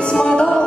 is my.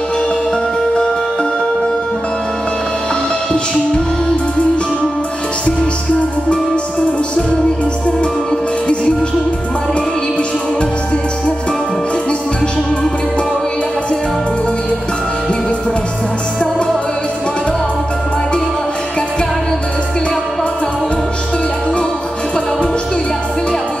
потому что я слепый.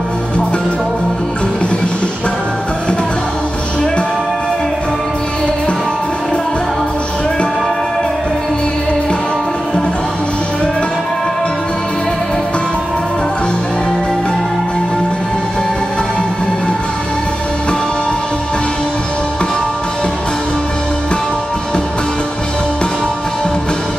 I'm sorry.